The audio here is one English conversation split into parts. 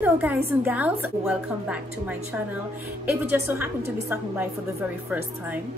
Hello guys and gals, welcome back to my channel. If you just so happen to be stopping by for the very first time,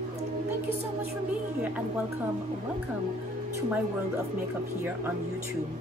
thank you so much for being here and welcome, welcome to my world of makeup here on YouTube.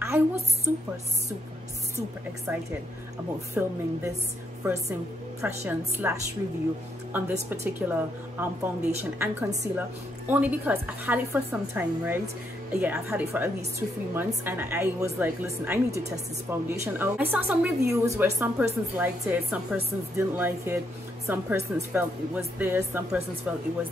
I was super, super, super excited about filming this first impression slash review on this particular um, foundation and concealer only because I've had it for some time, right? Yeah i've had it for at least two three months and I, was like listen i need to test this foundation out. I saw some reviews where some persons liked it some persons didn't like it some persons felt it was this some persons felt it was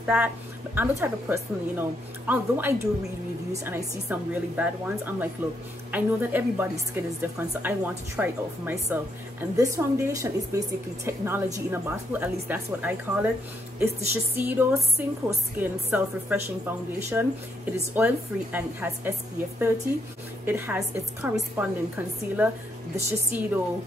that but i'm the type of person you know although i do read reviews and i see some really bad ones i'm like look i know that everybody's skin is different so i want to try it out for myself and this foundation is basically technology in a bottle at least that's what i call it it's the Shiseido Synchro Skin Self-Refreshing Foundation. It is oil-free and it has SPF 30. It has its corresponding concealer, the Shiseido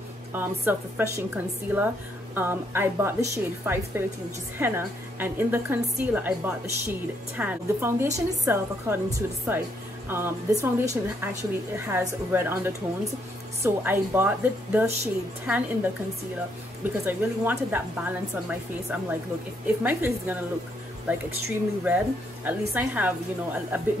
um, Self-Refreshing Concealer. Um, I bought the shade 530 which is henna and in the concealer I bought the shade tan. The foundation itself according to the site um, this foundation actually has red undertones. So I bought the, the shade tan in the concealer because I really wanted that balance on my face. I'm like look if, if my face is gonna look like extremely red at least I have you know a, a bit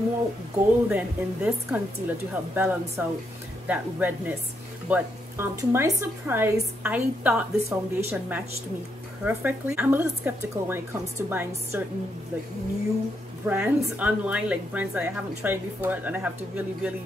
more golden in this concealer to help balance out that redness. But um, to my surprise I thought this foundation matched me perfectly. I'm a little skeptical when it comes to buying certain like new brands online like brands that I haven't tried before and I have to really really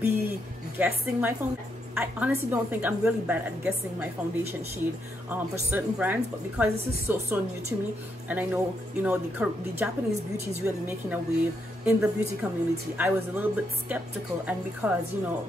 be guessing my phone I honestly don't think I'm really bad at guessing my foundation shade um, for certain brands but because this is so so new to me and I know you know the, the Japanese beauty is really making a wave in the beauty community I was a little bit skeptical and because you know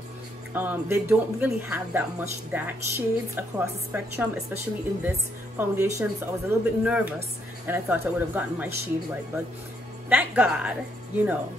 um, they don't really have that much dark shades across the spectrum especially in this foundation so I was a little bit nervous and I thought I would have gotten my shade right but thank God, you know,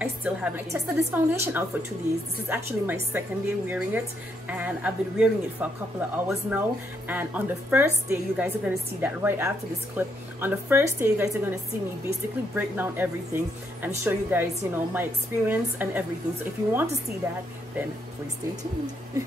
I still have it. I tested this foundation out for two days. This is actually my second day wearing it and I've been wearing it for a couple of hours now. And on the first day, you guys are going to see that right after this clip. On the first day, you guys are going to see me basically break down everything and show you guys, you know, my experience and everything. So if you want to see that, then please stay tuned.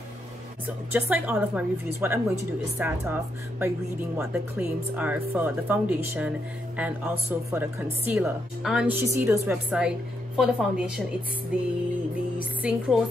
So just like all of my reviews, what I'm going to do is start off by reading what the claims are for the foundation and also for the concealer. On Shiseido's website, for the foundation, it's the, the Synchro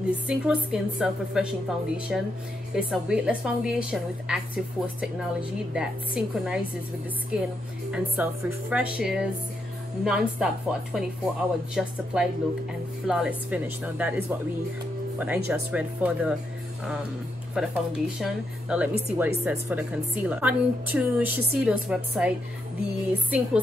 the Synchro Skin Self-Refreshing Foundation. is a weightless foundation with active force technology that synchronizes with the skin and self-refreshes non-stop for a 24-hour just applied look and flawless finish. Now that is what we what I just read for the um, for the foundation. Now let me see what it says for the concealer. According to Shiseido's website, the Synchro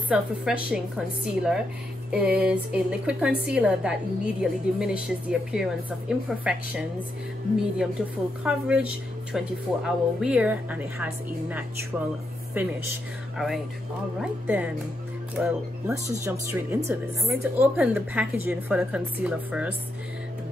Self-Refreshing Concealer is a liquid concealer that immediately diminishes the appearance of imperfections, medium to full coverage, 24 hour wear, and it has a natural finish. All right, all right then. Well, let's just jump straight into this. I'm going to open the packaging for the concealer first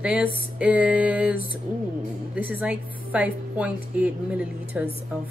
this is ooh this is like 5.8 milliliters of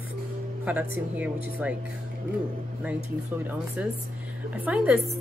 products in here which is like ooh, 19 fluid ounces i find this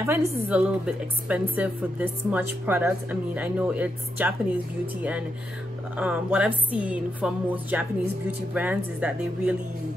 i find this is a little bit expensive for this much product. I mean i know it's japanese beauty and um, what i've seen from most japanese beauty brands is that they really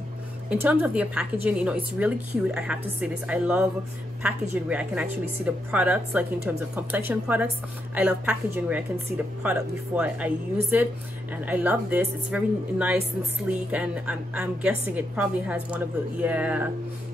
in terms of their packaging you know it's really cute i have to say this. I love packaging where i can actually see the products like in terms of complexion products. I love packaging where i can see the product before i, use it. And i love this. It's very nice and sleek and I'm, I'm guessing it probably has one of the yeah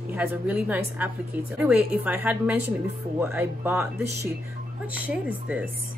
it has a really nice applicator. Anyway if i had mentioned it before i bought this shade what shade is this?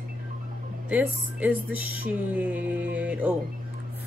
This is the shade oh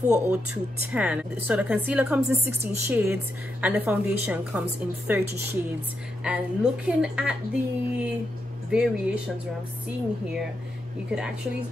40210 so the concealer comes in 16 shades and the foundation comes in 30 shades. And looking at the variations where i'm seeing here you could actually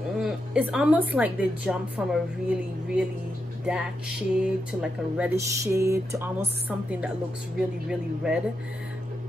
mm, it's almost like they jump from a really really dark shade to like a reddish shade to almost something that looks really really red.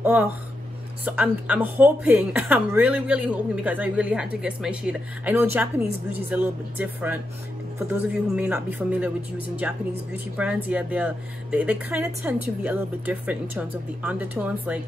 Oh so i'm i'm hoping i'm really really hoping because i really had to guess my shade. I know japanese beauty is a little bit different for those of you who may not be familiar with using Japanese beauty brands, yeah, they're, they, they kind of tend to be a little bit different in terms of the undertones. Like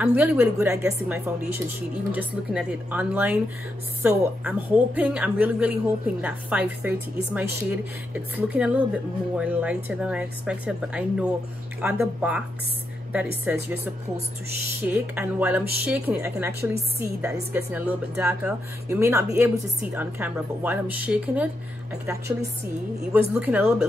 I'm really really good at guessing my foundation shade even just looking at it online so I'm hoping I'm really really hoping that 530 is my shade it's looking a little bit more lighter than I expected but I know on the box that it says you're supposed to shake. And while I'm shaking it I can actually see that it's getting a little bit darker. You may not be able to see it on camera but while I'm shaking it I could actually see. It was looking a little bit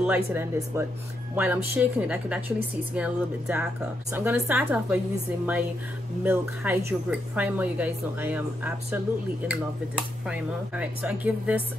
lighter than this but while I'm shaking it I could actually see it's getting a little bit darker. So I'm gonna start off by using my milk hydro grip primer. You guys know I am absolutely in love with this primer. All right so I give this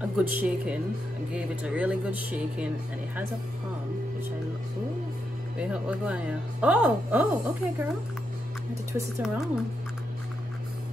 a good shaking. I gave it a really good shaking and it has a palm which I love. Wait, what going on? Oh, oh, okay, girl. I have to twist it around.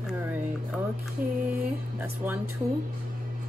All right, okay. That's one, two.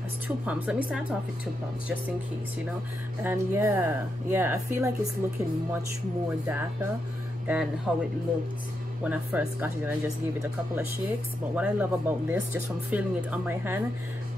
That's two pumps. Let me start off with two pumps just in case, you know. And yeah, yeah, I feel like it's looking much more darker than how it looked when I first got it and I just gave it a couple of shakes. But what I love about this, just from feeling it on my hand,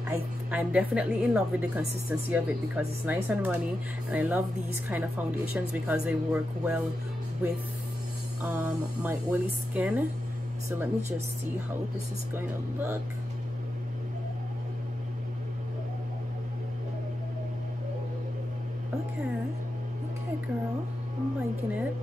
I, I'm definitely in love with the consistency of it because it's nice and runny and I love these kind of foundations because they work well with um, my oily skin. So let me just see how this is going to look. Okay, okay girl, I'm liking it.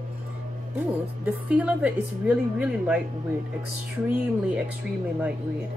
Ooh, the feel of it is really, really lightweight, extremely, extremely lightweight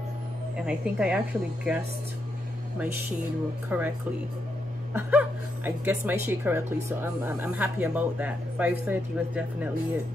and I think I actually guessed my shade correctly. I guessed my shade correctly, so I'm, I'm, I'm happy about that. 530 was definitely it.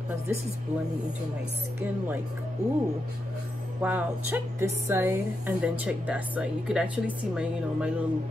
Because this is blending into my skin like, ooh. Wow, check this side and then check that side. You could actually see my, you know, my little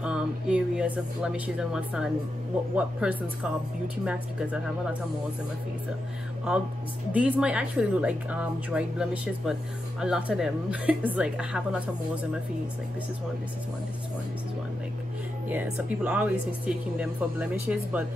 um, areas of blemishes and what's on what, what persons call beauty marks because I have a lot of moles in my face. So these might actually look like um, dried blemishes, but a lot of them is like I have a lot of moles in my face. Like this is one, this is one, this is one, this is one. Like yeah, so people are always mistaking them for blemishes, but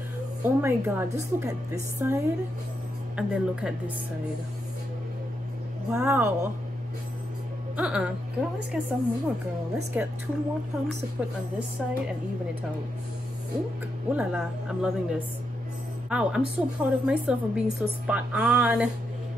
oh my god, just look at this side and then look at this side. Wow uh-uh girl let's get some more girl let's get two more pumps to put on this side and even it out ooh, ooh la la i'm loving this wow i'm so proud of myself for being so spot on and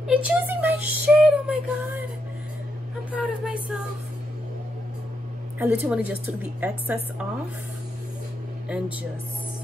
choosing my shade oh my god proud of myself i literally just took the excess off and just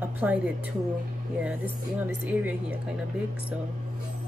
applied it to yeah this you know this area here kind of big so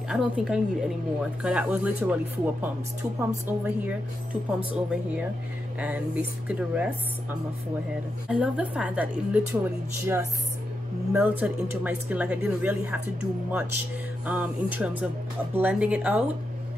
I don't think I need any more because that was literally four pumps. Two pumps over here, two pumps over here, and basically the rest on my forehead. I love the fact that it literally just melted into my skin. Like I didn't really have to do much um, in terms of uh, blending it out.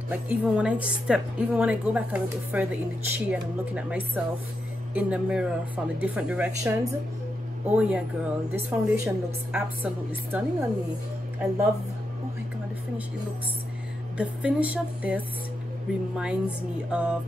Like even when I step, even when I go back a little further in the chair and I'm looking at myself in the mirror from the different directions. Oh yeah, girl, this foundation looks absolutely stunning on me. I love oh my God, the finish it looks the finish of this reminds me of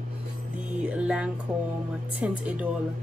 the Lancome Teint Idole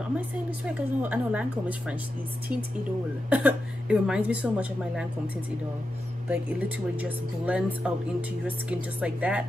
am I saying this right? Because I know, Lancome is French. It's Teint Idole. it reminds me so much of my Lancome Teint Idole. Like it literally just blends out into your skin just like that.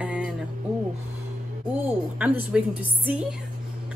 And oh, oh, I'm just waiting to see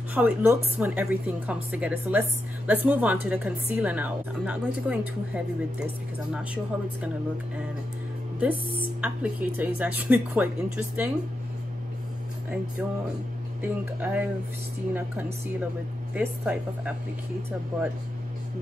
how it looks when everything comes together. So let's let's move on to the concealer now. I'm not going to go in too heavy with this because i'm not sure how it's gonna look. And this applicator is actually quite interesting. I don't think i've seen a concealer with this type of applicator but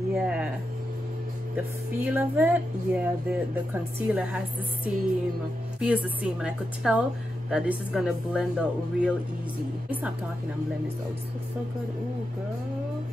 yeah the feel of it yeah the the concealer has the same feels the same and i could tell that this is gonna blend out real easy. Stop talking and blend this out. This looks so good. Oh girl.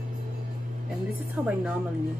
And this is how i normally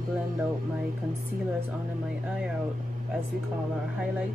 blend out my concealers under my eye out as we call our highlight.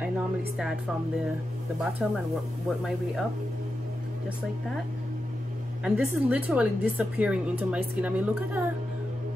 I normally start from the the bottom and work, work my way up just like that. And this is literally disappearing into my skin. I mean look at that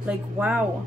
like wow.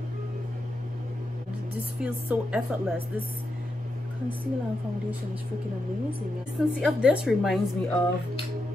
This feels so effortless. This concealer and foundation is freaking amazing. Consistency of this reminds me of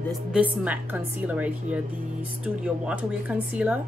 this this matte concealer right here the studio waterway concealer.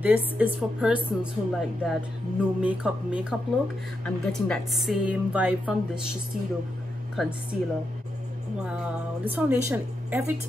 This is for persons who like that no makeup makeup look. I'm getting that same vibe from this shiseido concealer. Wow this foundation every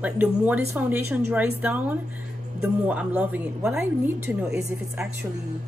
like the more this foundation dries down the more i'm loving it. What i need to know is if it's actually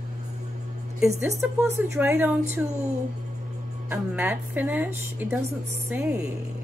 is this supposed to dry down to a matte finish? It doesn't say.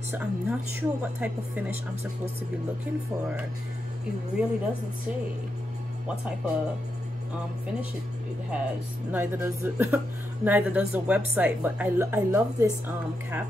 So I'm not sure what type of finish I'm supposed to be looking for. It really doesn't say what type of um, finish it, it has. Neither does the neither does the website but I, lo I love this um, cap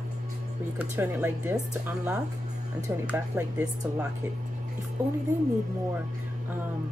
where you could turn it like this to unlock and turn it back like this to lock it if only they made more um,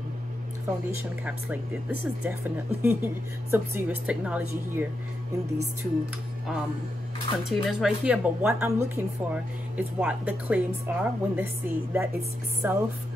foundation caps like this this is definitely some serious technology here in these two um, containers right here. But what I'm looking for is what the claims are when they say that it's self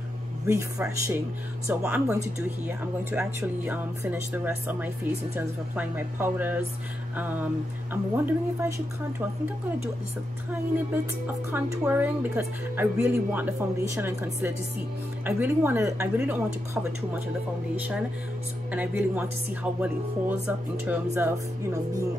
refreshing. So what i'm going to do here i'm going to actually um, finish the rest of my face in terms of applying my powders. Um, i'm wondering if i should contour. I think i'm going to do just a tiny bit of contouring because i really want the foundation and concealer to see. I really want to i really don't want to cover too much of the foundation. So, and i really want to see how well it holds up in terms of you know being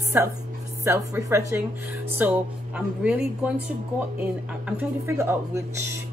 self self refreshing so i'm really going to go in i'm trying to figure out which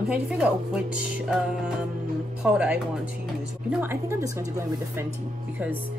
I'm trying to figure out which um, powder I want to use. You know, I think I'm just going to go in with the Fenty because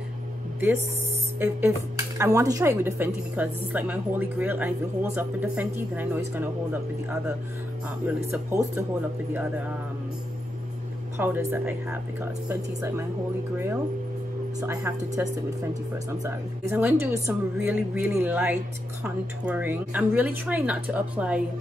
this, if, if I want to try it with the Fenty because this is like my holy grail and if it holds up with the Fenty, then I know it's going to hold up with the other, um, it's supposed to hold up with the other um, powders that I have because Fenty is like my holy grail. So I have to test it with Fenty first I'm sorry. Because I'm going to do some really really light contouring. I'm really trying not to apply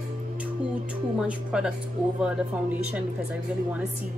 too much product over the foundation because I really want to see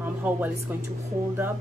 um, how well it's going to hold up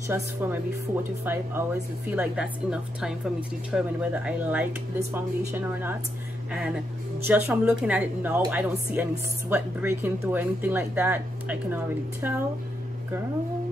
just for maybe four to five hours. I feel like that's enough time for me to determine whether I like this foundation or not. And just from looking at it now I don't see any sweat breaking through or anything like that. I can already tell. Girl.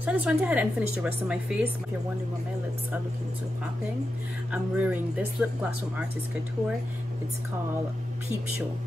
So I just went ahead and finished the rest of my face. If you're wondering why my lips are looking so popping, I'm wearing this lip gloss from Artist Couture. It's called Peep Show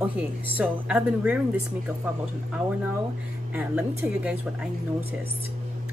okay so i've been wearing this makeup for about an hour now and let me tell you guys what i noticed.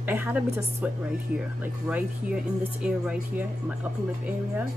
I had a bit of sweat right here like right here in this area right here my upper lip area.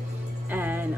And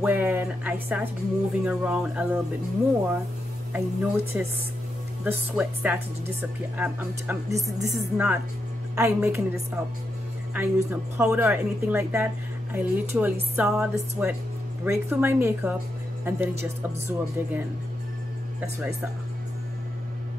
when i started moving around a little bit more i noticed the sweat started to disappear. I'm, I'm, I'm this this is not i'm making this up. I used no powder or anything like that. I literally saw the sweat break through my makeup and then it just absorbed again. That's what I saw.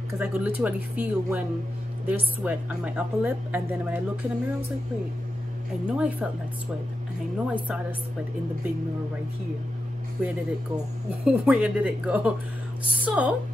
Because I could literally feel when there's sweat on my upper lip and then when I look in the mirror I was like wait I know I felt that sweat and I know I saw the sweat in the big mirror right here. Where did it go? Where did it go? So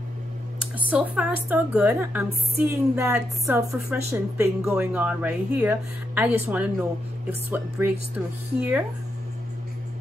so far so good. I'm seeing that self-refreshing thing going on right here. I just want to know if sweat breaks through here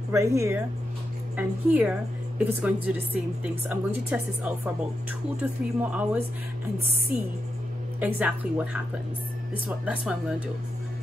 right here and here if it's going to do the same thing. So i'm going to test this out for about two to three more hours and see exactly what happens. This is what that's what i'm going to do.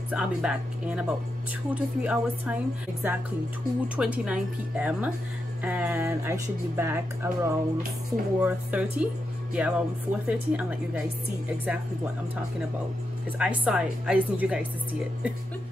So i'll be back in about two to three hours time exactly 2:29 p.m and i should be back around 4:30. yeah around 4:30 and let you guys see exactly what i'm talking about. Because i saw it i just need you guys to see it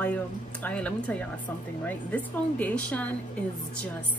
I um I let me tell y'all something right? This foundation is just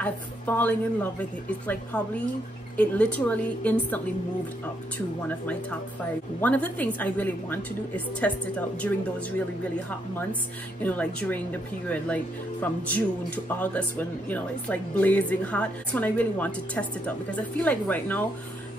I've fallen in love with it. It's like probably it literally instantly moved up to one of my top five. One of the things I really want to do is test it out during those really really hot months you know like during the period like from June to August when you know it's like blazing hot. That's when I really want to test it out because I feel like right now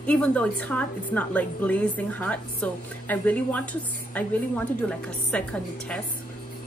even though it's hot it's not like blazing hot. So i really want to i really want to do like a second test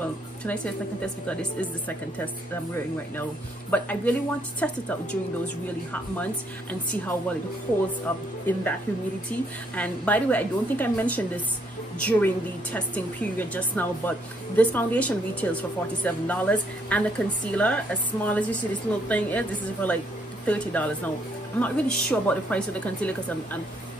well should I say second test? Because this is the second test that I'm wearing right now. But I really want to test it out during those really hot months and see how well it holds up in that humidity. And by the way I don't think I mentioned this during the testing period just now but this foundation retails for $47 and the concealer as small as you see this little thing is this is for like $30 now I'm not really sure about the price of the concealer because I'm, I'm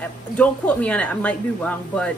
I, don't quote me on it I might be wrong but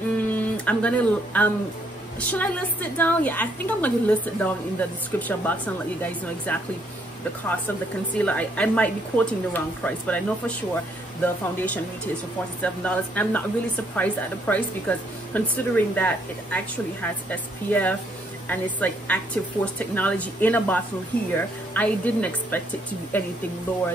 mm, I'm gonna um should I list it down? Yeah, I think I'm going to list it down in the description box and let you guys know exactly the cost of the concealer. I, I might be quoting the wrong price, but I know for sure the foundation retails for $47. I'm not really surprised at the price because considering that it actually has SPF and it's like active force technology in a bottle here, I didn't expect it to be anything lower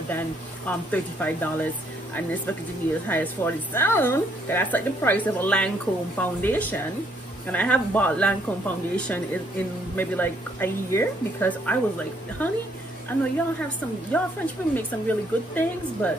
than um, $35 and this bucket to be as high as 47 that's like the price of a Lancome foundation and I have bought Lancome foundation in, in maybe like a year because I was like honey I know y'all have some y'all French women make some really good things but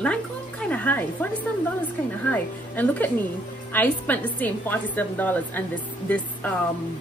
Lancome kind of high. $47 kind of high. And look at me. I spent the same $47 and this this um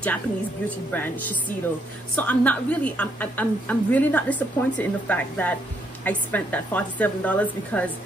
Japanese beauty brand Shiseido. So I'm not really I'm, I'm, I'm really not disappointed in the fact that I spent that $47 because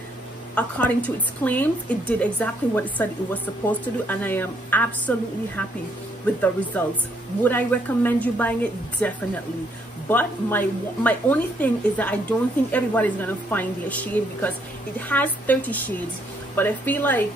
according to its claims it did exactly what it said it was supposed to do and I am absolutely happy with the results. Would I recommend you buying it? Definitely. But my my only thing is that I don't think everybody's gonna find their shade because it has 30 shades. But I feel like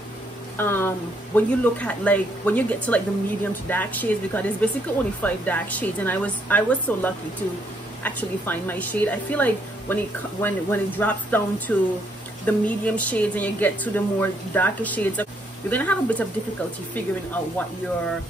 um, when you look at like when you get to like the medium to dark shades because there's basically only five dark shades and I was I was so lucky to actually find my shade. I feel like when it when when it drops down to the medium shades and you get to the more darker shades you're gonna have a bit of difficulty figuring out what your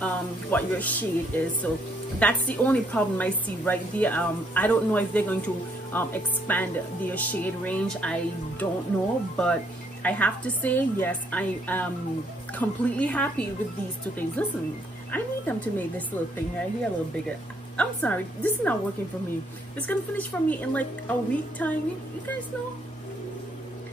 um, what your shade is. So that's the only problem I see right there. Um, I don't know if they're going to um, expand their shade range. I don't know but I have to say yes I am completely happy with these two things. Listen I need them to make this little thing right here a little bigger. I'm sorry this is not working for me. It's gonna finish for me in like a week time. You, you guys know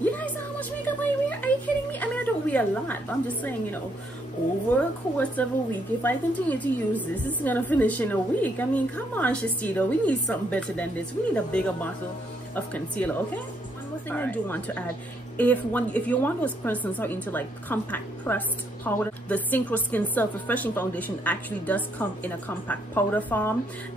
you guys know how much makeup I wear? Are you kidding me? I mean, I don't wear a lot, but I'm just saying, you know, over a course of a week, if I continue to use this, it's gonna finish in a week. I mean, come on, Shiseido, we need something better than this. We need a bigger bottle of concealer, okay? One more thing I do want to add if one if you're one of those persons who are into like compact pressed powder the synchro skin self refreshing foundation actually does come in a compact powder form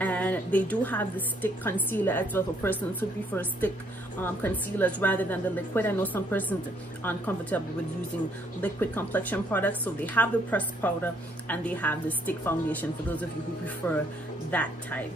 and they do have the stick concealer as well for persons who prefer a stick um, concealers rather than the liquid. I know some persons uncomfortable with using liquid complexion products so they have the pressed powder and they have the stick foundation for those of you who prefer that type.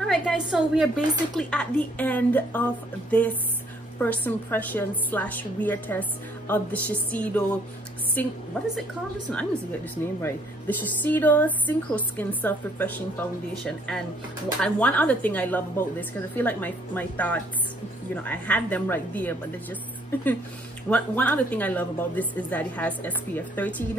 All right guys so we are basically at the end of this first impression slash rear test of the Shiseido Sync, what is it called? Listen, I need to get this name right. The Shiseido Synchro Skin Self Refreshing Foundation. And, and one other thing I love about this, because I feel like my, my thoughts, you know, I had them right there, but they're just one, one other thing I love about this is that it has SPF 30 in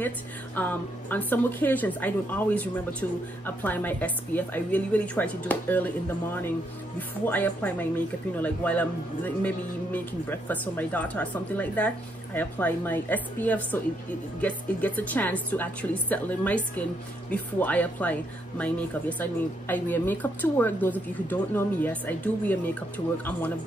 it. Um, on some occasions, I don't always remember to apply my SPF. I really, really try to do it early in the morning before I apply my makeup, you know, like while I'm maybe making breakfast for my daughter or something like that. I apply my SPF so it, it gets it gets a chance to actually settle in my skin before I apply my makeup. Yes, I mean I wear makeup to work. Those of you who don't know me, yes, I do wear makeup to work. I'm one of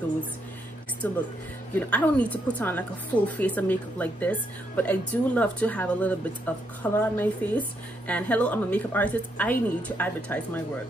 those to look you know i don't need to put on like a full face of makeup like this but i do love to have a little bit of color on my face and hello i'm a makeup artist i need to advertise my work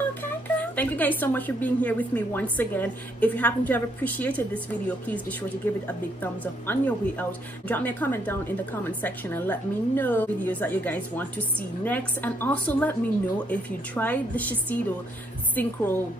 okay girl. Thank you guys so much for being here with me once again if you happen to have appreciated this video please be sure to give it a big thumbs up on your way out drop me a comment down in the comment section and let me know videos that you guys want to see next and also let me know if you tried the Shiseido Synchro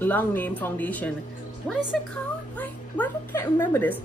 long name foundation what is it called? Why, why I can't remember this?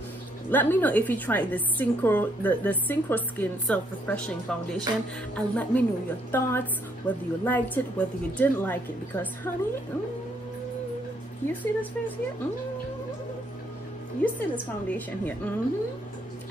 Let me know if you tried the Synchro, the, the Synchro Skin Self-Refreshing Foundation and let me know your thoughts, whether you liked it, whether you didn't like it because honey, mm, you see this face here? Mm, you see this foundation here? Mm -hmm.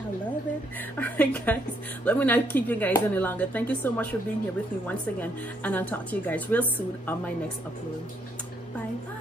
I love it. All right, guys. Let me not keep you guys any longer. Thank you so much for being here with me once again. And I'll talk to you guys real soon on my next upload. Bye-bye.